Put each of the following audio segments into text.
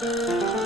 Música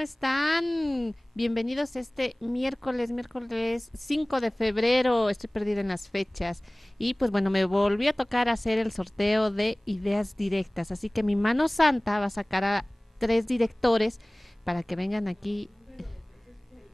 están? Bienvenidos este miércoles, miércoles 5 de febrero. Estoy perdida en las fechas. Y pues bueno, me volví a tocar hacer el sorteo de ideas directas. Así que mi mano santa va a sacar a tres directores para que vengan aquí.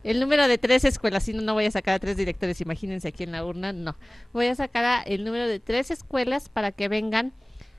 El número de tres escuelas, si no, no voy a sacar a tres directores, imagínense aquí en la urna, no. Voy a sacar a el número de tres escuelas para que vengan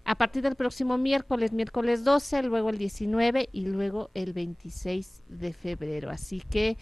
a partir del próximo miércoles, miércoles 12, luego el 19 y luego el 26 de febrero. Así que,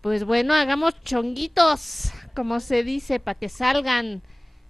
pues bueno, hagamos chonguitos, como se dice, para que salgan.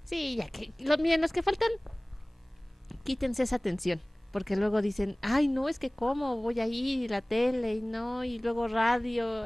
Sí, ya que, los, miren, los que faltan, quítense esa atención, porque luego dicen, ay, no, es que cómo voy a ir, la tele, y no, y luego radio.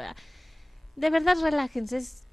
De verdad, relájense, es,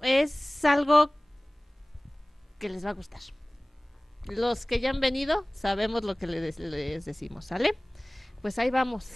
es algo que les va a gustar los que ya han venido sabemos lo que les, decimos, ¿sale? Pues ahí vamos.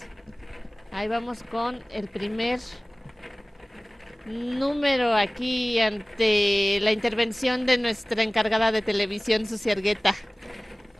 Ahí vamos con el primer número aquí ante la intervención de nuestra encargada de televisión, Suciargueta,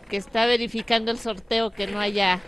que está verificando el sorteo que no haya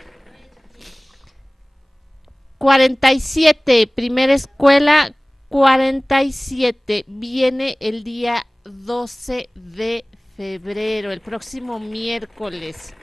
47, primera escuela, 47, viene el día 12 de febrero, el próximo miércoles.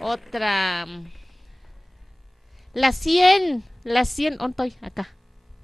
Otra. La 100, la 100, ¿dónde estoy? Acá,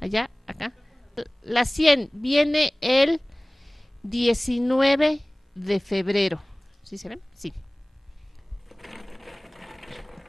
allá, acá. La 100 viene el 19 de febrero. ¿Sí se ven? Sí.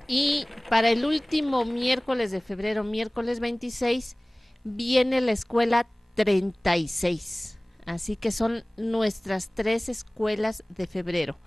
Y para el último miércoles de febrero, miércoles 26, viene la escuela 36. Así que son nuestras tres escuelas de febrero.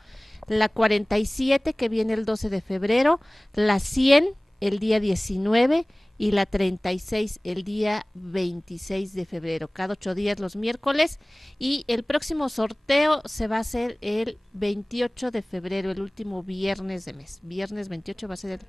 La 47 que viene el 12 de febrero, la 100 el día 19 y la 36 el día 26 de febrero, cada ocho días los miércoles. Y el próximo sorteo se va a hacer el 28 de febrero, el último viernes de mes. Viernes 28 va a ser el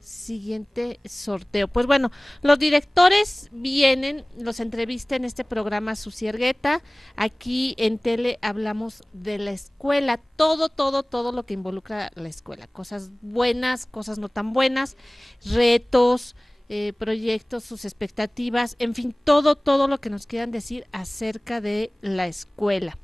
siguiente sorteo. Pues bueno, los directores vienen, los entrevista en este programa Suciergueta. Aquí en tele hablamos de la escuela, todo, todo, todo lo que involucra la escuela. Cosas buenas, cosas no tan buenas, retos, eh, proyectos, sus expectativas, en fin, todo, todo lo que nos quieran decir acerca de la escuela.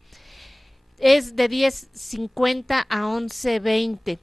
Es de 10.50 a 11.20.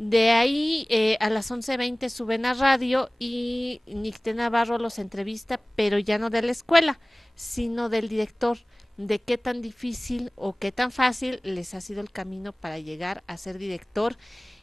De ahí eh, a las 11.20 suben a radio y Nicté Navarro los entrevista, pero ya no de la escuela, sino del director, de qué tan difícil o qué tan fácil les ha sido el camino para llegar a ser director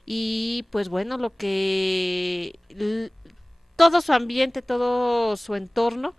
y pues bueno, lo que todo su ambiente, todo su entorno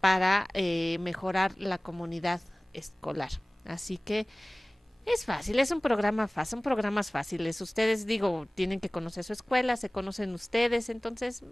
para eh, mejorar la comunidad escolar. Así que es fácil, es un programa fácil, son programas fáciles. Ustedes, digo, tienen que conocer su escuela, se conocen ustedes, entonces,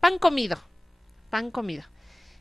pan comido, pan comido.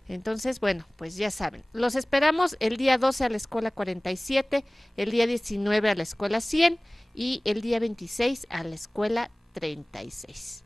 Entonces, bueno, pues ya saben, los esperamos el día 12 a la escuela 47, el día 19 a la escuela 100 y el día 26 a la escuela 36.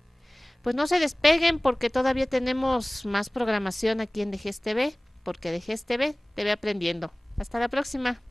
Pues no se despeguen porque todavía tenemos más programación aquí en DGSTV, porque DGSTV TV aprendiendo. Hasta la próxima.